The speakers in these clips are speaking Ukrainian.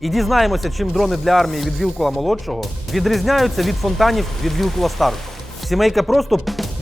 І дізнаємося, чим дрони для армії від Вілкула молодшого відрізняються від фонтанів від Вілкула старшого. Сімейка просто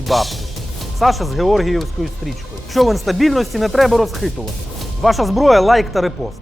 бабки. Саша з Георгіївською стрічкою. Човен стабільності не треба розхитувати. Ваша зброя лайк та репост.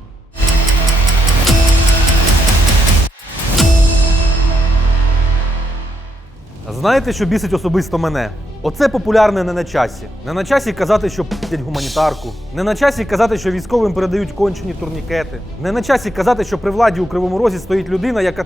Знаєте, що бісить особисто мене? Оце популярне не на часі. Не на часі казати, що п***ять гуманітарку. Не на часі казати, що військовим передають кончені турнікети. Не на часі казати, що при владі у Кривому Розі стоїть людина, яка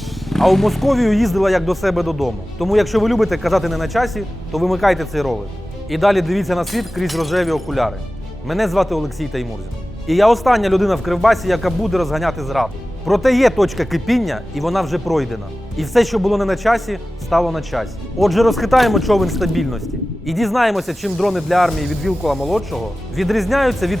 а у Московію їздила як до себе додому. Тому, якщо ви любите казати не на часі, то вимикайте цей ролик. І далі дивіться на світ крізь рожеві окуляри. Мене звати Олексій Таймурзін. І я остання людина в Кривбасі, яка буде розганяти зраду. Проте є точка кипіння, і вона вже пройдена. І все, що було не на часі, стало на часі. Отже, розхитаємо човен стабільності і дізнаємося, чим дрони для армії від Вілкула молодшого відрізняються від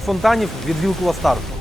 фонтанів від Вілкула старшого.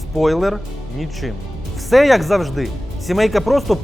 Спойлер нічим. Все як завжди. Сімейка просто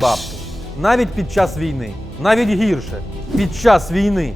бабки. Навіть під час війни. Навіть гірше. Під час війни.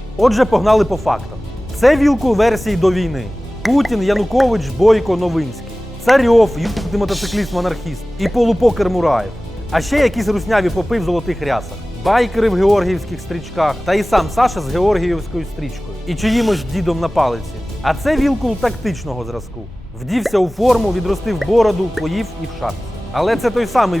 Отже, погнали по фактам. Це вілкул версії до війни. Путін, Янукович, Бойко, Новинський. Царьов, юбний мотоцикліст-монархіст і полупокер Мураєв. А ще якісь русняві попи в золотих рясах, байкери в георгіївських стрічках та і сам Саша з георгіївською стрічкою і чиїмось дідом на палиці. А це вілкул тактичного зразку. Вдівся у форму, відростив бороду, поїв і в шапці. Але це той самий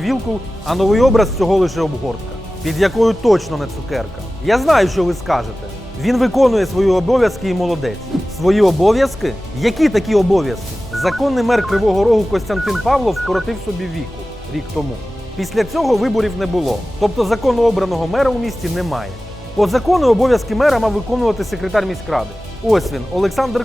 вілкул, а новий образ всього лише обгортка, під якою точно не цукерка. Я знаю, що ви скажете. Він виконує свої обов'язки і молодець. Свої обов'язки? Які такі обов'язки? Законний мер Кривого Рогу Костянтин Павлов вкоротив собі віку рік тому. Після цього виборів не було. Тобто законно обраного мера у місті немає. По закону обов'язки мера мав виконувати секретар міськради. Ось він, Олександр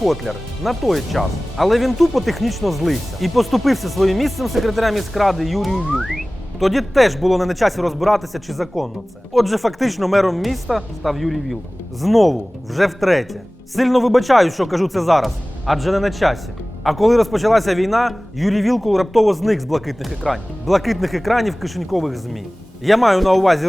Котляр, на той час. Але він тупо технічно злився і поступився своїм місцем секретаря міськради Юрію Вілку. Тоді теж було не на часі розбиратися, чи законно це. Отже, фактично мером міста став Юрій Вілку. Знову, вже втретє. Сильно вибачаю, що кажу це зараз, адже не на часі. А коли розпочалася війна, Юрій Вілкул раптово зник з блакитних екранів. Блакитних екранів кишенькових ЗМІ. Я маю на увазі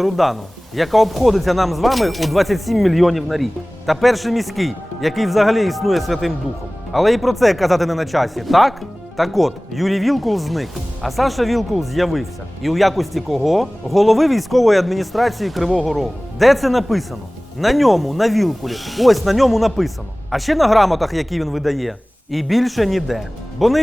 Рудану, яка обходиться нам з вами у 27 мільйонів на рік. Та перший міський, який взагалі існує Святим Духом. Але і про це казати не на часі, так? Так от, Юрій Вілкул зник, а Саша Вілкул з'явився. І у якості кого? Голови військової адміністрації Кривого Рогу. Де це написано? На ньому, на Вілкулі. Ось на ньому написано. А ще на грамотах, які він видає. І більше ніде. Бо не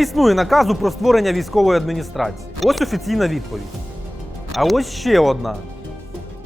існує наказу про створення військової адміністрації. Ось офіційна відповідь. А ось ще одна.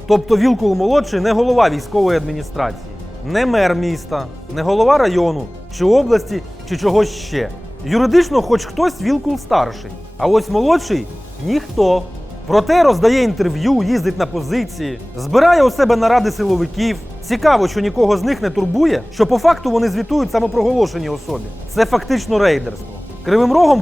Тобто Вілкул молодший не голова військової адміністрації, не мер міста, не голова району, чи області, чи чогось ще. Юридично, хоч хтось Вілкул старший, а ось молодший ніхто. Проте роздає інтерв'ю, їздить на позиції, збирає у себе наради силовиків. Цікаво, що нікого з них не турбує, що по факту вони звітують самопроголошеній особі. Це фактично рейдерство. Кривим рогом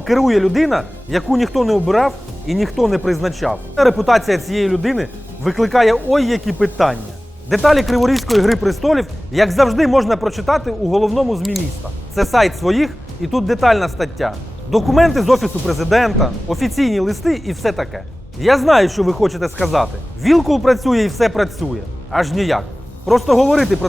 керує людина, яку ніхто не обирав і ніхто не призначав. Репутація цієї людини викликає ой які питання. Деталі Криворізької гри престолів, як завжди, можна прочитати у головному ЗМІ міста. Це сайт своїх, і тут детальна стаття. Документи з офісу президента, офіційні листи і все таке. Я знаю, що ви хочете сказати. Вілкул працює і все працює. Аж ніяк. Просто говорити про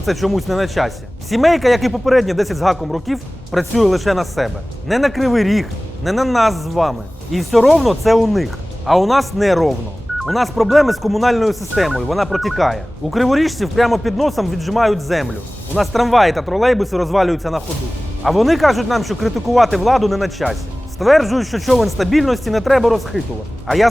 це чомусь не на часі. Сімейка, як і попередні 10 з гаком років, працює лише на себе. Не на кривий ріг, не на нас з вами. І все ровно це у них. А у нас не ровно. У нас проблеми з комунальною системою, вона протікає. У криворіжців прямо під носом віджимають землю. У нас трамваї та тролейбуси розвалюються на ходу. А вони кажуть нам, що критикувати владу не на часі. Стверджують, що човен стабільності не треба розхитувати. А я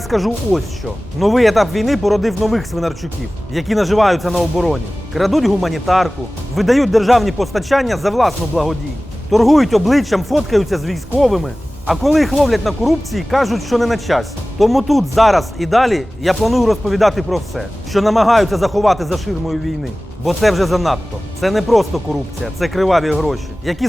скажу ось що: новий етап війни породив нових свинарчуків, які наживаються на обороні, крадуть гуманітарку, видають державні постачання за власну благодійність, торгують обличчям, фоткаються з військовими. А коли їх ловлять на корупції, кажуть, що не на часі. Тому тут, зараз і далі я планую розповідати про все, що намагаються заховати за ширмою війни. Бо це вже занадто. Це не просто корупція, це криваві гроші, які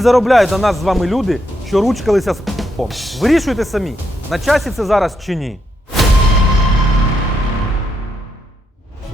заробляють на нас з вами люди, що ручкалися з п***ом. Вирішуйте самі, на часі це зараз чи ні.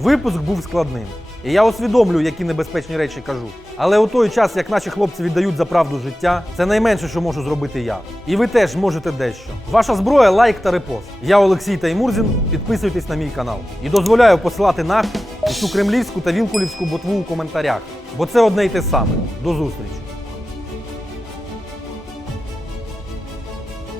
Випуск був складним. І я усвідомлюю, які небезпечні речі кажу. Але у той час, як наші хлопці віддають за правду життя, це найменше, що можу зробити я. І ви теж можете дещо. Ваша зброя лайк та репост. Я Олексій Таймурзін. Підписуйтесь на мій канал. І дозволяю посилати на усю кремлівську та вілкулівську ботву у коментарях. Бо це одне й те саме. До зустрічі!